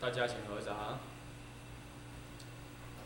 大家请合掌。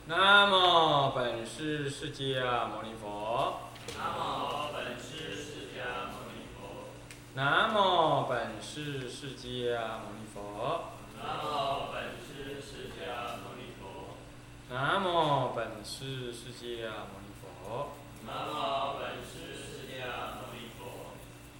南无本师释迦牟尼佛。南无本师释迦牟尼佛。南无本师释迦牟尼佛。南无本师释迦牟尼佛。南无本师释迦牟尼佛。南无本师释迦牟尼佛。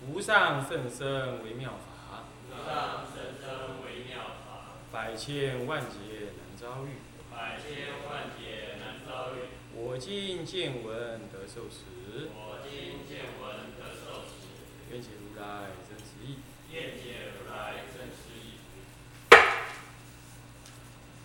无上甚深微妙法，无上甚深微妙法，百千万劫难遭遇。百千万劫难遭遇。我今见闻得受持，我今见闻得受持，愿解如来真实义。愿解如来真实义。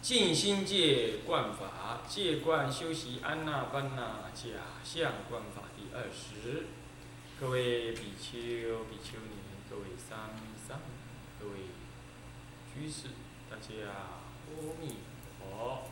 静心戒观法，戒观修习安那般那假象观法第二十。各位比丘、比丘尼，各位桑桑，各位居士，大家阿弥陀佛。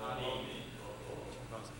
阿弥陀佛。请放手。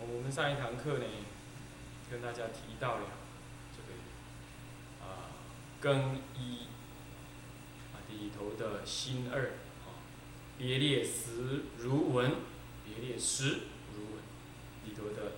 我们上一堂课呢，跟大家提到了这个啊更一啊里头的心二啊别列十如文，别列十如文里头的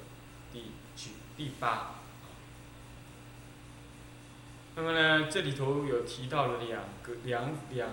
第九第八。那么呢，这里头有提到了两个两两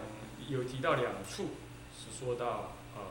有提到两处，是说到呃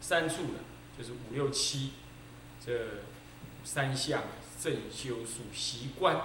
三处的，就是五六七这三项正修属习惯。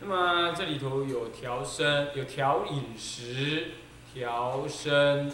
那么这里头有调身，有调饮食、调身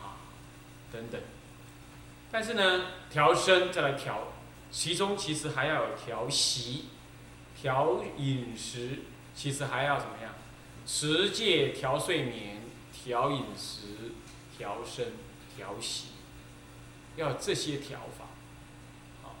啊等等。但是呢，调身再来调，其中其实还要有调息。调饮食，其实还要怎么样？持戒、调睡眠、调饮食、调身、调息，要这些调法。好，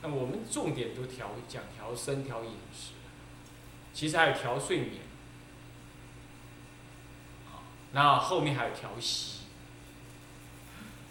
那我们重点都调讲调身、调饮食，其实还有调睡眠。好，那后面还有调息。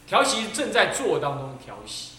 调息正在做当中，调息。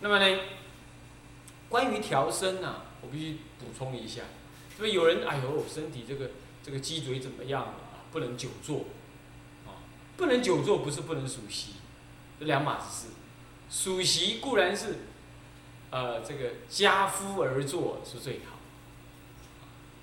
那么呢？关于调身呐，我必须补充一下，因为有人哎呦，身体这个这个脊椎怎么样啊？不能久坐，啊，不能久坐不是不能数息，这两码子事。数息固然是，呃，这个家夫而坐是最好。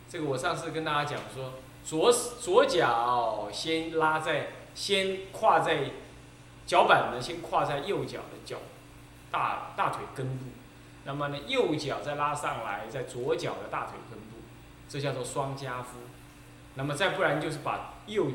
这个我上次跟大家讲说，左左脚先拉在，先跨在脚板呢，先跨在右脚的脚大大腿根部。那么呢，右脚再拉上来，在左脚的大腿根部，这叫做双加夫。那么再不然就是把右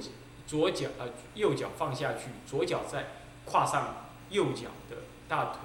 左脚呃右脚放下去，左脚再跨上右脚的大腿，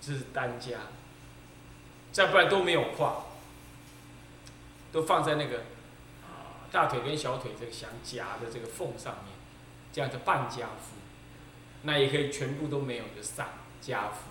这是单加。再不然都没有跨，都放在那个啊大腿跟小腿这个相夹的这个缝上面，这样的半加夫。那也可以全部都没有的上加夫。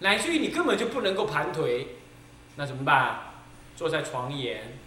乃至于你根本就不能够盘腿，那怎么办？坐在床沿，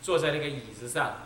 坐在那个椅子上，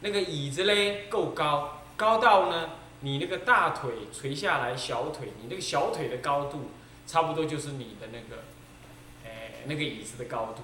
那个椅子嘞够高，高到呢你那个大腿垂下来，小腿你那个小腿的高度，差不多就是你的那个，哎那个椅子的高度，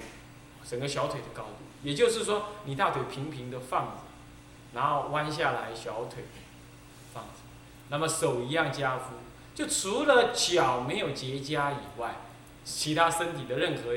整个小腿的高度。也就是说，你大腿平平的放着，然后弯下来小腿放着，那么手一样夹夫。就除了脚没有结痂以外，其他身体的任何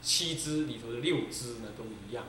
七肢里头的六肢呢都一样，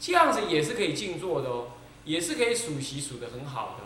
这样子也是可以静坐的哦，也是可以数息数的很好的。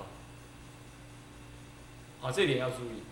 好，这点要注意。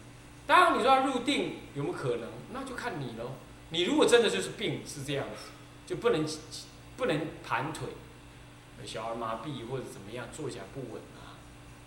当然，你说入定有没有可能？那就看你喽。你如果真的就是病是这样子，就不能不能盘腿，小儿麻痹或者怎么样，坐起来不稳。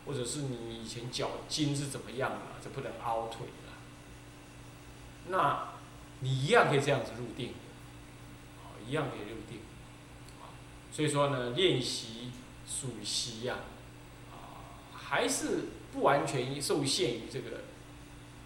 或者是你以前脚筋是怎么样啊？这不能凹腿了。那，你一样可以这样子入定，啊，一样可以入定，啊，所以说呢，练习数息呀，啊，还是不完全受限于这个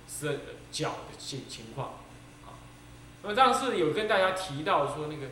是脚的情情况，啊，那么上次有跟大家提到说那个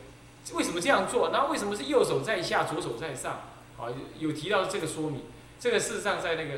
为什么这样做？那为什么是右手在下，左手在上？啊，有提到这个说明。这个事实上在那个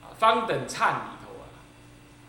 啊方等忏里头啊，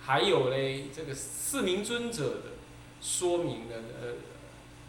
还有嘞这个四明尊者的说明的呃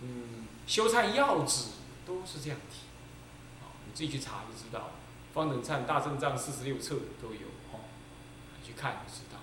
嗯修忏要旨都是这样提。啊，你自己去查就知道。方等忏大正藏四十六册都有哦，去看就知道。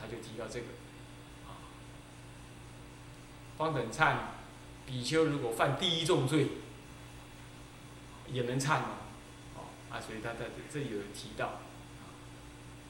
他就提到这个，啊，方等忏比丘如果犯第一重罪，也能忏吗？啊，所以他在这里有提到。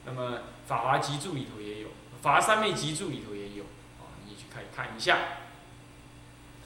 那么《法华集注》里头也有，《法华三昧集注》里头也有，啊，你去看看一下。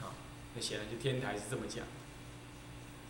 啊，那显然就天台是这么讲。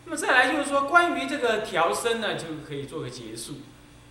那么再来就是说，关于这个调身呢，就可以做个结束。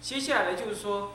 接下来就是说，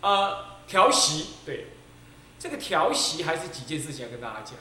呃，调息，对，这个调息还是几件事情要跟大家讲。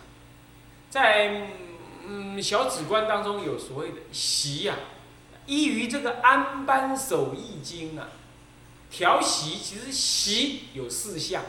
在嗯小止观当中有所谓的习呀，依于这个安般守易经啊，调息其实息有四项，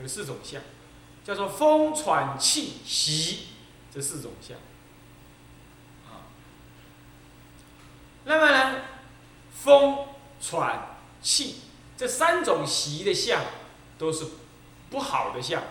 有四种相，叫做风喘气息这四种相。那么呢，风、喘、气这三种习的相，都是不好的相，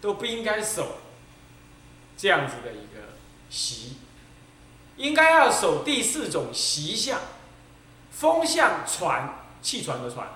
都不应该守这样子的一个习，应该要守第四种习相，风相喘，气喘的喘，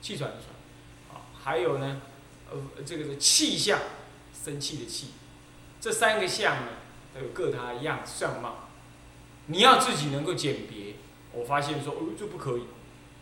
气喘的喘，啊，还有呢，呃，这个是气相，生气的气，这三个相呢，都有各它样相貌。你要自己能够鉴别，我发现说，哦，这不可以，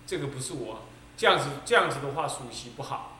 这个不是我，这样子这样子的话，属习不好。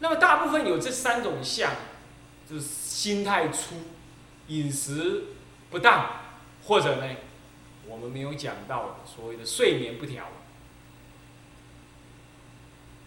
那么大部分有这三种相，就是心态粗，饮食不当，或者呢，我们没有讲到所谓的睡眠不调。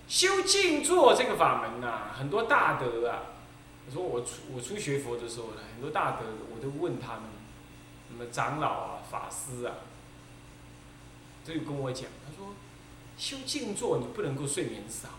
修静坐这个法门呐，很多大德啊，我说我初我初学佛的时候呢，很多大德我都问他们。什么长老啊、法师啊，都有跟我讲，他说修静坐你不能够睡眠少，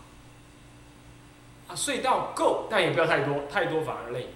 啊睡到够，但也不要太多，太多反而累，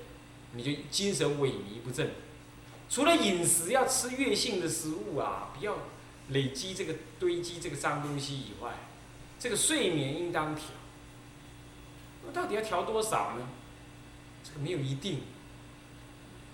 你就精神萎靡不振。除了饮食要吃月性的食物啊，不要累积这个堆积这个脏东西以外，这个睡眠应当调。那到底要调多少呢？这个没有一定。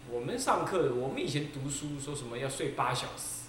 我们上课，我们以前读书说什么要睡八小时，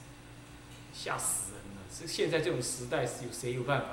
吓死人了！是现在这种时代，是有谁有办法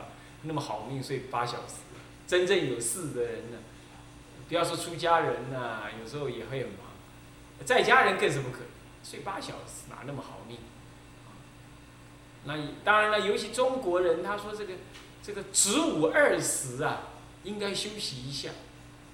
那么好命睡八小时？真正有事的人呢，不要说出家人呐，有时候也会很忙，在家人更是不可睡八小时，哪那么好命？那当然了，尤其中国人，他说这个这个子午二时啊，应该休息一下，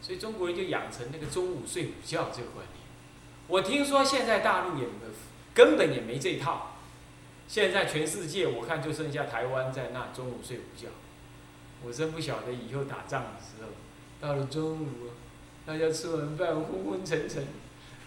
所以中国人就养成那个中午睡午觉这个观念。我听说现在大陆也根本也没这套，现在全世界我看就剩下台湾在那中午睡午觉，我真不晓得以后打仗的时候，到了中午，大家吃完饭昏昏沉沉，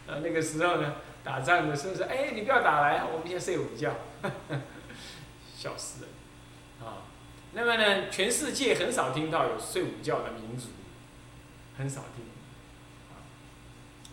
啊那个时候呢，打仗的时候说，哎你不要打来，我们先睡午觉，笑死人，啊，那么呢全世界很少听到有睡午觉的民族，很少听。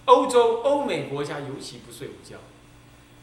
欧洲、欧美国家尤其不睡午觉，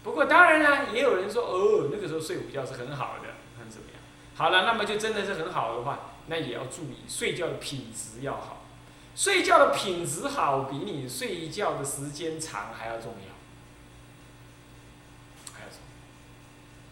不过当然呢，也有人说哦，那个时候睡午觉是很好的，很怎么样？好了，那么就真的是很好的话，那也要注意睡觉的品质要好，睡觉的品质好比你睡觉的时间长还要重要。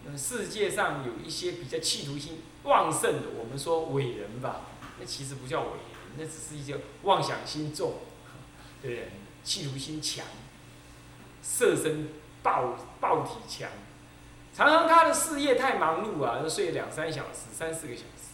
那么世界上有一些比较企图心旺盛的，我们说伟人吧，那其实不叫伟人，那只是一些妄想心重 的人。企图心强，色身暴暴体强，常常他的事业太忙碌啊，都睡两三小时、三四个小时。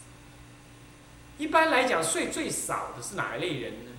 一般来讲，睡最少的是哪一类人呢？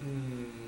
嗯，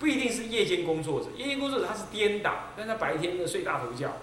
不一定是夜间工作者，夜间工作者他是颠倒，但他白天呢睡大头觉。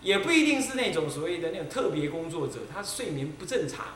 也不一定是那种所谓的那种特别工作者，他睡眠不正常，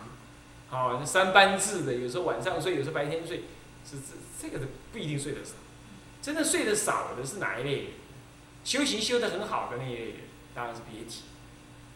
好，三班制的，有时候晚上睡，有时候白天睡。是这这个的不一定睡得少，真的睡得少的是哪一类人？修行修得很好的那一类人，当然是别提。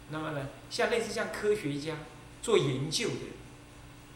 那么呢，像类似像科学家做研究的人，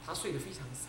他睡得非常少，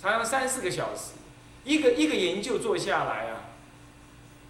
常常三四个小时，一个一个研究做下来啊，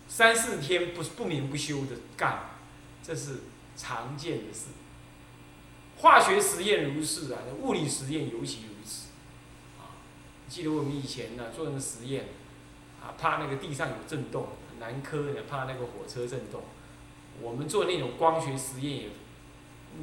三四天不不眠不休的干，这是常见的事。化学实验如是啊，物理实验尤其如此。啊。记得我们以前呢做那个实验，啊，怕那个地上有震动，南科呢怕那个火车震动。我们做那种光学实验也，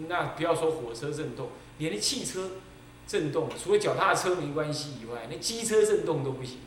那不要说火车震动，连那汽车震动，除了脚踏车没关系以外，那机车震动都不行。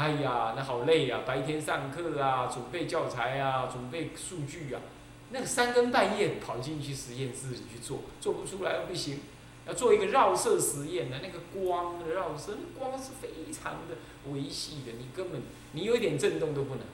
哎呀，那好累呀！白天上课啊，准备教材啊，准备数据啊，那个三更半夜跑进去实验室去做，做不出来不行。要做一个绕射实验呢，那个光的绕射，光是非常的微细的，你根本你有一点震动都不能。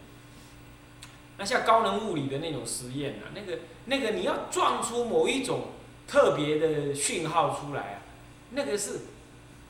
那像高能物理的那种实验啊，那个那个你要撞出某一种特别的讯号出来啊，那个是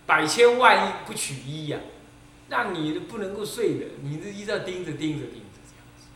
百千万亿不取一呀。让你不能够睡的，你这一直要盯着盯着盯着这样子。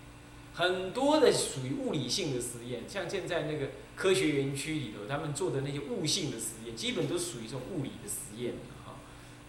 很多的属于物理性的实验，像现在那个科学园区里头，他们做的那些物性的实验，基本都属于这种物理的实验哈。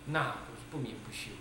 那不眠不休，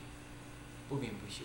不眠不休。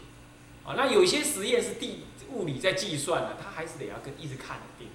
啊，那有些实验是地物理在计算的，他还是得要跟一直看着盯着。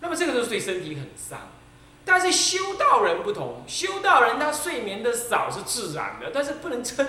那么这个都是对身体很伤。但是修道人不同，修道人他睡眠的少是自然的，但是不能撑。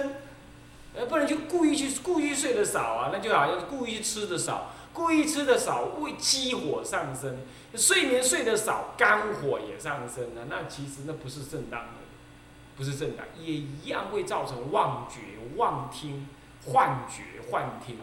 呃，不能就故意去故意睡得少啊，那就好像故意吃的少，故意吃的少为激火上升，睡眠睡得少，肝火也上升了，那其实那不是正当的，不是正当，也一样会造成妄觉、妄听、幻觉、幻听，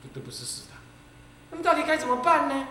这都不是事的。那么到底该怎么办呢？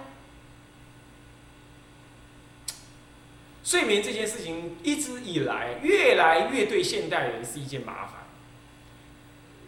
睡眠这件事情一直以来越来越对现代人是一件麻烦。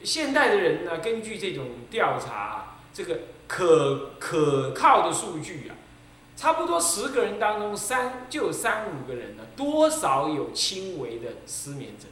现代的人呢，根据这种调查，这个可可靠的数据啊，差不多十个人当中三就有三五个人呢，多少有轻微的失眠症。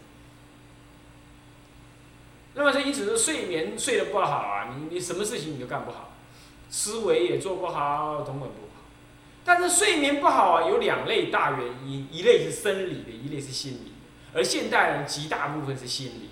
那么这因此是睡眠睡得不好啊，你你什么事情你都干不好，思维也做不好，等等不好。但是睡眠不好啊，有两类大原因，一类是生理的，一类是心理的，而现代人极大部分是心理。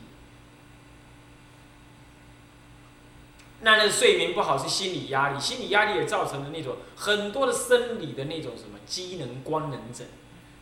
那那睡眠不好是心理压力，心理压力也造成了那种很多的生理的那种什么机能官能症，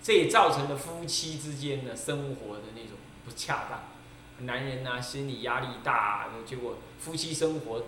这也造成了夫妻之间的生活的那种不恰当。男人呐，心理压力大，结果夫妻生活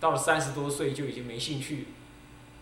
到了三十多岁就已经没兴趣，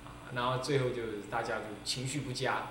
啊，然后最后就大家就情绪不佳。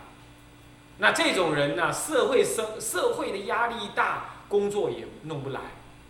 那这种人呢，社会生社会的压力大，工作也弄不来，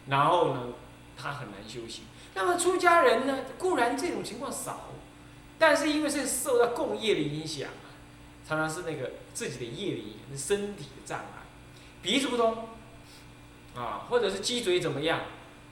然后呢，他很难休息。那么出家人呢，固然这种情况少，但是因为是受到共业的影响，常常是那个自己的业力、身体的障碍，鼻子不通，啊，或者是脊椎怎么样，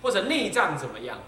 或者内脏怎么样，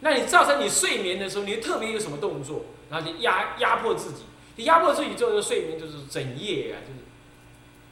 那你造成你睡眠的时候，你特别有什么动作，然后就压压迫自己，你压迫自己之后，睡眠就是整夜啊，就是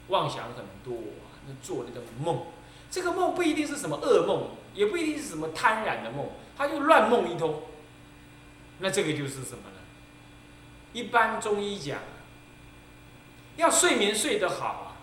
妄想很多啊，那做那个梦，这个梦不一定是什么噩梦，也不一定是什么贪婪的梦。他就乱梦一通，那这个就是什么呢？一般中医讲，要睡眠睡得好啊，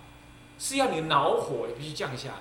是要你脑火必须降下来。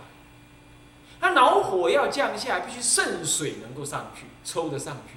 他脑火要降下来，必须肾水能够上去，抽得上去，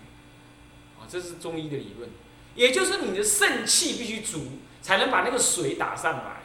啊，这是中医的理论。也就是你的肾气必须足，才能把那个水打上来。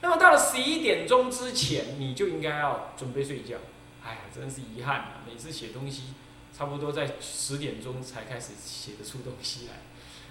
那么到了十一点钟之前，你就应该要准备睡觉。哎呀，真是遗憾啊！每次写东西。差不多在十点钟才开始写得出东西来，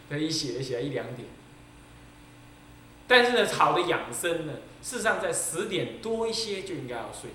可一写就写一两点。但是呢，好的养生呢，事实上在十点多一些就应该要睡，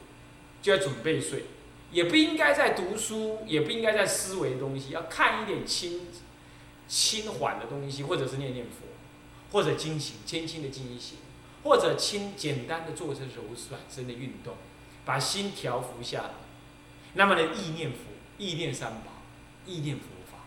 就要准备睡，也不应该在读书，也不应该在思维东西，要看一点轻轻缓的东西，或者是念念佛，或者精行，轻轻的静一行，或者轻简单的做些柔软身的运动，把心调服下来。那么呢，意念佛。意念三宝，意念佛法。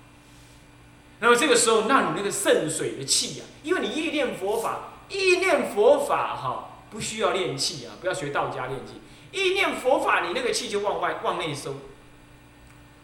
那么这个时候，那你那个肾水的气啊，因为你意念佛法，意念佛法哈，不需要练气啊，不要学道家练气。意念佛法，你那个气就往外往内收。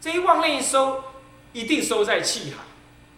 这一往内收，一定收在气海，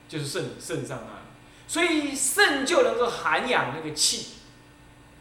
就是肾肾上啊。所以肾就能够涵养那个气。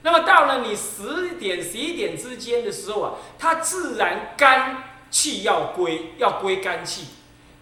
那么到了你十点十一点之间的时候啊，它自然干。气要归，要归肝气，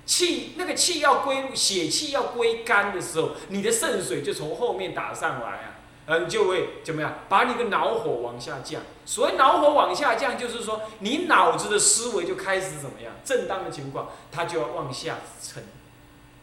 气那个气要归血气要归肝的时候，你的肾水就从后面打上来啊，嗯，就会怎么样？把你的脑火往下降。所谓脑火往下降，就是说你脑子的思维就开始怎么样？正当的情况，它就要往下沉，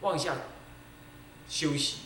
往下休息。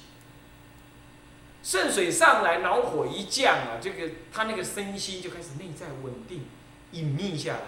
肾水上来，脑火一降啊，这个他那个身心就开始内在稳定、隐秘下来。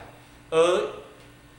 而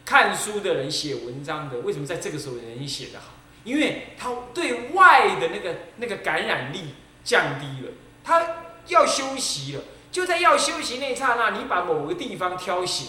看书的人、写文章的，为什么在这个时候人写得好？因为他对外的那个那个感染力降低了。他要休息了，就在要休息那刹那，你把某个地方挑醒，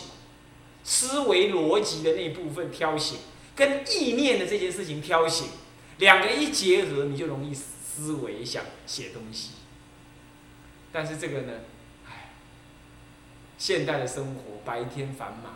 思维逻辑的那部分挑醒，跟意念的这件事情挑醒，两个一结合，你就容易思维想写东西。但是这个呢，唉，现代的生活白天繁忙，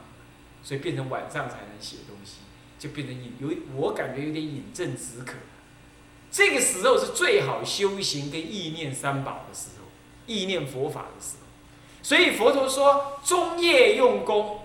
所以变成晚上才能写东西，就变成有我感觉有点饮鸩止渴。这个时候是最好修行跟意念三宝的时候，意念佛法的时候。所以佛陀说，中夜用功，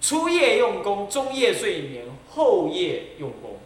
初夜用功，中夜睡眠，后夜用功。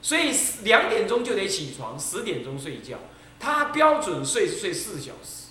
所以两点钟就得起床，十点钟睡觉。他标准睡睡四小时，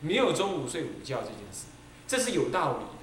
没有中午睡午觉这件事，这是有道理。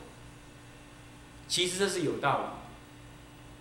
其实这是有道理。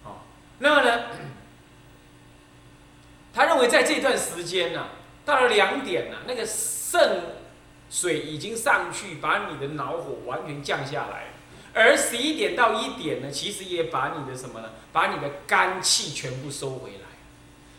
好，那么呢？他认为在这段时间呢，到了两点呢，那个肾水已经上去，把你的脑火完全降下来。而十一点到一点呢，其实也把你的什么呢？把你的肝气全部收回来。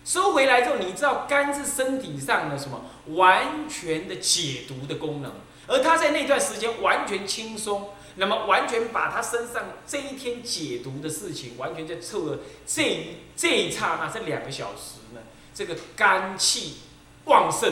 收回来之后，你知道肝是身体上的什么？完全的解毒的功能。而他在那段时间完全轻松，那么完全把他身上这一天解毒的事情，完全在凑了这这一刹那，这两个小时呢。这个肝气旺盛，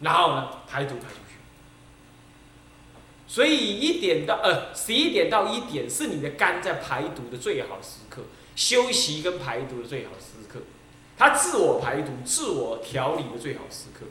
然后呢排毒排出去。所以一点到呃十一点到一点是你的肝在排毒的最好时刻，休息跟排毒的最好时刻，它自我排毒、自我调理的最好时刻。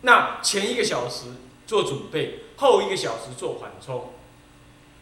那前一个小时做准备，后一个小时做缓冲，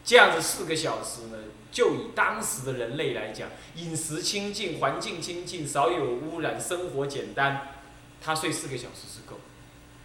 这样子四个小时呢？就以当时的人类来讲，饮食清净，环境清净，少有污染，生活简单，他睡四个小时是够。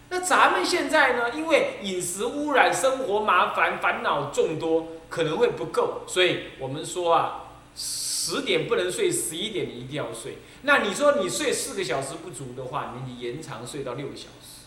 那咱们现在呢？因为饮食污染，生活麻烦，烦恼众多，可能会不够。所以我们说啊，十点不能睡，十一点你一定要睡。那你说你睡四个小时不足的话，你延长睡到六个小时。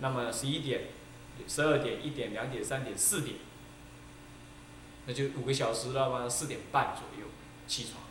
那么十一点、十二点、一点、两点、三点、四点。那就五个小时了嘛，四点半左右起床，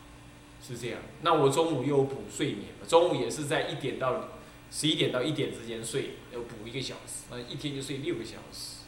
是这样。那我中午又补睡眠嘛，中午也是在一点到十一点到一点之间睡，要补一个小时，那一天就睡六个小时。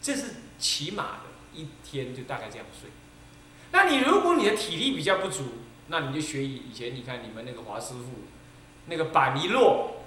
这是起码的，一天就大概这样睡。那你如果你的体力比较不足，那你就学以以前你看你们那个华师傅，那个板一落，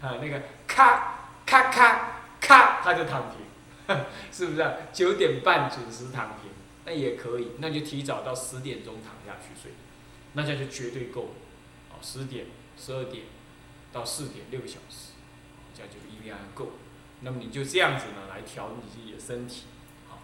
啊，那个咔咔咔咔，他就躺平。是不是啊？九点半准时躺平，那也可以，那就提早到十点钟躺下去睡，那这样就绝对够了。哦，十点、十二点到四点六个小时，这样就一定要够。那么你就这样子呢来调你自己的身体，好。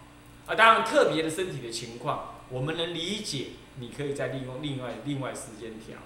啊，当然特别的身体的情况，我们能理解，你可以再利用另外另外时间调。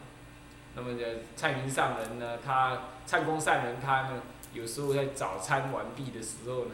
那么呢蔡明上人呢，他蔡公善人他呢，有时候在早餐完毕的时候呢。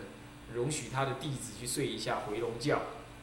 容许他的弟子去睡一下回笼觉，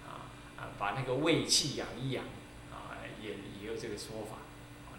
啊啊，把那个胃气养一养，啊，也也有这个说法，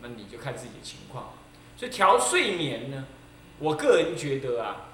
那你就看自己的情况。所以调睡眠呢，我个人觉得啊，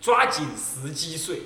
抓紧时机睡，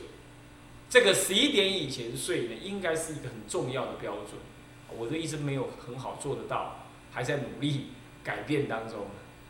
这个十一点以前睡呢，应该是一个很重要的标准。我都一直没有很好做得到，还在努力改变当中。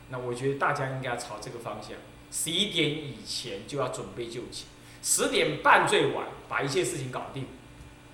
那我觉得大家应该朝这个方向，十一点以前就要准备就寝。十点半最晚，把一切事情搞定，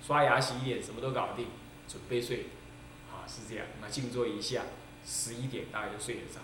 刷牙洗脸什么都搞定，准备睡，啊是这样，那静坐一下，十一点大概就睡得着。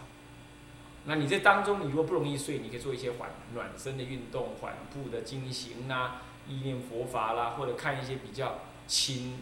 那你这当中，你如果不容易睡，你可以做一些缓暖身的运动，缓步的经行啊，意念佛法啦，或者看一些比较轻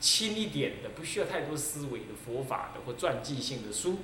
轻一点的，不需要太多思维的佛法的或传记性的书，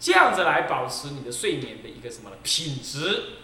这样子来保持你的睡眠的一个什么品质。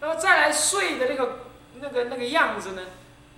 那么再来睡的那个那个那个样子呢？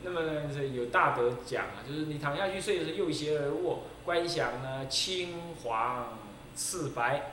那么呢是有大德讲啊，就是你躺下去睡的时候右斜而卧，观想呢青黄赤白，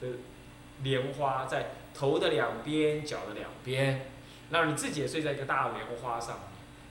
的莲花在头的两边、脚的两边，那你自己也睡在一个大莲花上面，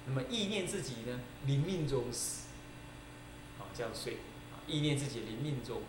那么意念自己呢，临命终死，啊，这样睡，意念自己临命终，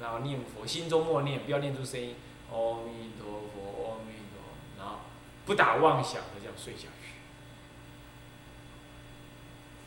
然后念佛，心中默念，不要念出声音，阿弥陀佛，阿弥陀佛，然后不打妄想的这样睡下去。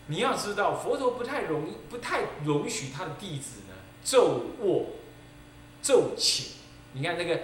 你要知道，佛陀不太容易，不太容许他的弟子呢昼卧、昼寝。你看那个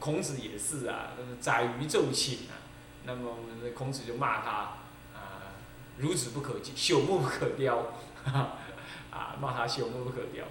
孔子也是啊，宰鱼昼寝啊。那么孔子就骂他啊，孺子不可朽木不可雕，啊，骂他朽木不可雕。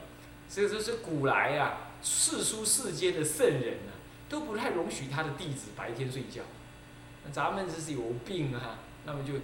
所以说是古来啊，世书世间的圣人啊，都不太容许他的弟子白天睡觉。那咱们这是有病啊，那么就。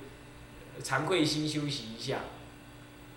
惭愧心休息一下，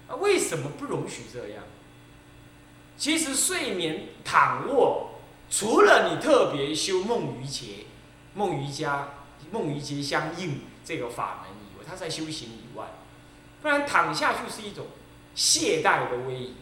啊，为什么不容许这样？其实睡眠躺卧，除了你特别修梦瑜伽、梦瑜伽、梦瑜伽相应这个法门以外，他在修行以外，不然躺下去是一种懈怠的威仪，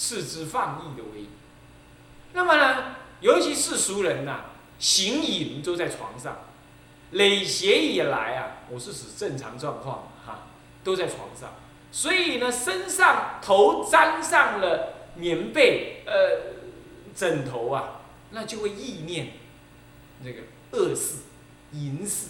四肢放逸的威。那么呢，尤其是俗人呐，行饮都在床上。累邪以来啊，我是指正常状况哈，都在床上，所以呢，身上头沾上了棉被呃枕头啊，那就会意念那个恶事、淫事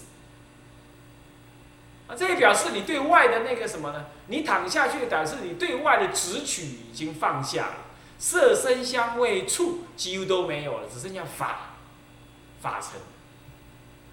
这也表示你对外的那个什么呢？你躺下去表示你对外的执取已经放下了，色身香味触几乎都没有了，只剩下法法尘。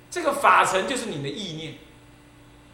这个法尘就是你的意念，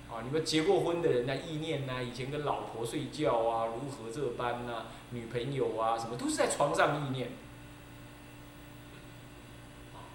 啊，你们结过婚的人呢，意念呐，以前跟老婆睡觉啊，如何这般呐，女朋友啊，什么都是在床上意念。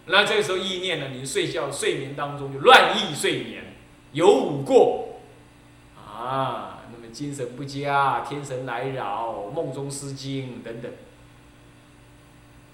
那这个时候意念呢，你睡觉睡眠当中就乱意睡眠，有五过，啊，那么精神不佳，天神来扰，梦中失惊等等，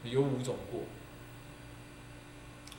有五种过。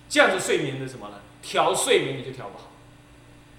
这样子睡眠的什么呢？调睡眠你就调不好，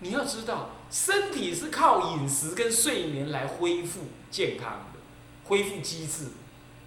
你要知道，身体是靠饮食跟睡眠来恢复健康的，恢复机制，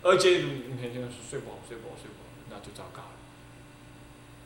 而且你看现在睡不好，睡不好，睡不好，那就糟糕了。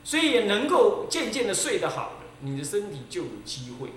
所以也能够渐渐的睡得好，你的身体就有机会。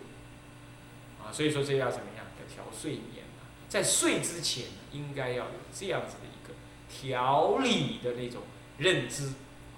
啊，所以说这要怎么样？要调睡眠在睡之前应该要有这样子的一个调理的那种认知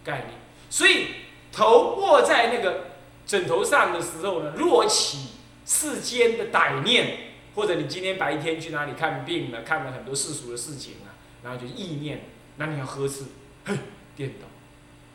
概念，所以。头卧在那个枕头上的时候呢，若起世间的歹念，或者你今天白天去哪里看病了，看了很多世俗的事情啊，然后就意念，那你要呵斥，嘿，颠倒，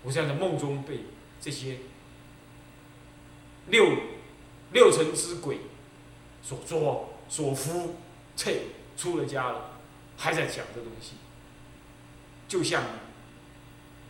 我现在在梦中被这些六六成之鬼所作、所缚，切，出了家了，还在讲这东西，就像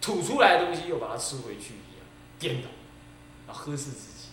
吐出来的东西又把它吃回去一样。颠倒，啊，呵斥自己，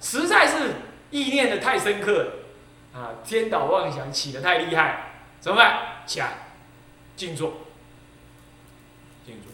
实在是意念的太深刻，啊，颠倒妄想起的太厉害，怎么办？起来，静坐，静坐，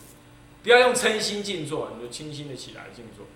不要用嗔心静坐，你就清新的起来静坐，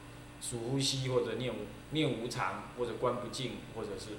数呼吸或者念念无常，或者观不净，或者是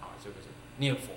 啊，这个是念佛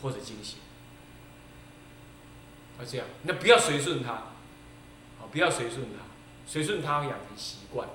或者精行，啊，这样，那不要随顺他，啊，不要随顺他。随顺他会养成习惯，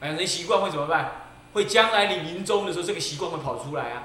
养成习惯会怎么办？会将来你临终的时候，这个习惯会跑出来啊。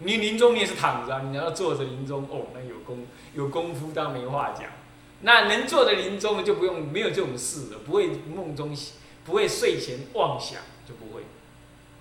你临终你也是躺着，你要坐着临终哦，那有功有功夫当没话讲。那能坐着临终就不用没有这种事了，不会梦中不会睡前妄想就不会。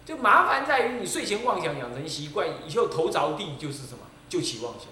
就麻烦在于你睡前妄想养成习惯以后头着地就是什么就起妄想，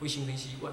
会形成习惯。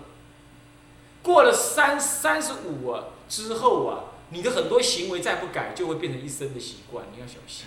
过了三三十五啊之后啊。你的很多行为再不改，就会变成一生的习惯，你要小心。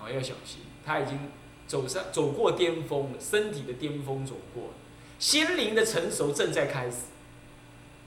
啊，要小心，他已经走上走过巅峰了，身体的巅峰走过了，心灵的成熟正在开始。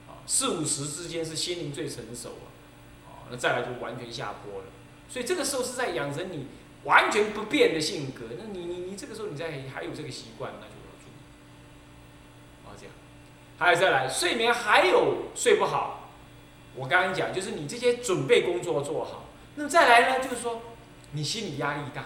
啊，四五十之间是心灵最成熟，啊，那再来就完全下坡了。所以这个时候是在养成你完全不变的性格，那你你你这个时候你在还有这个习惯，那就要注意。哦，这样，还有再来睡眠还有睡不好。我刚刚讲，就是你这些准备工作做好，那再来呢，就是说你心理压力大，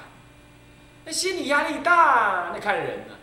那心理压力大，那看人了。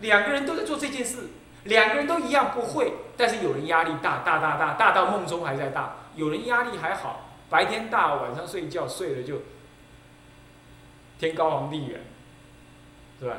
两个人都在做这件事，两个人都一样不会，但是有人压力大，大大大，大到梦中还在大；有人压力还好，白天大，晚上睡觉睡了就天高皇帝远，是吧？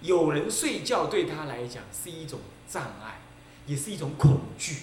有人睡觉对他来讲是一种障碍，也是一种恐惧，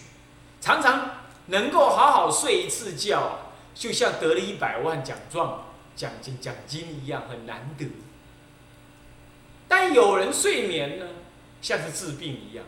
常常能够好好睡一次觉，就像得了一百万奖状、奖金、奖金一样，很难得。但有人睡眠呢，像是治病一样，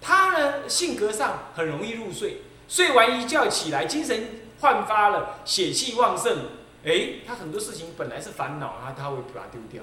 他呢性格上很容易入睡，睡完一觉起来，精神焕发了，血气旺盛，哎，他很多事情本来是烦恼，他他会把它丢掉。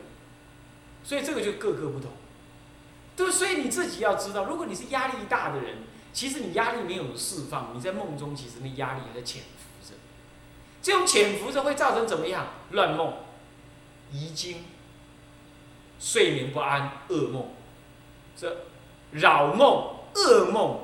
所以这个就各个不同，对，所以你自己要知道，如果你是压力大的人，其实你压力没有释放，你在梦中其实那压力还在潜伏着，这种潜伏着会造成怎么样？乱梦、遗精、睡眠不安、噩梦，这扰梦、噩梦、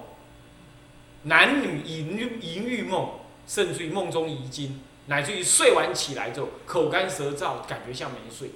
男女淫淫欲梦，甚至于梦中遗精，乃至于睡完起来之后口干舌燥，感觉像没睡。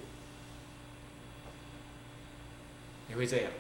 你会这样，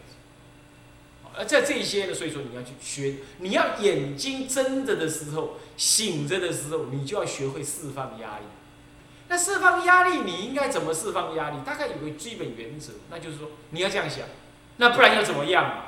而在这些呢，所以说你要去学，你要眼睛睁着的时候，醒着的时候，你就要学会释放压力。那释放压力，你应该怎么释放压力？大概有个基本原则，那就是说你要这样想，那不然要怎么样？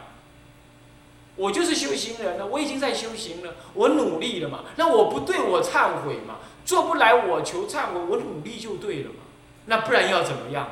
我就是修行人了，我已经在修行了，我努力了嘛。那我不对我忏悔嘛，做不来我求忏悔，我努力就对了嘛。那不然要怎么样？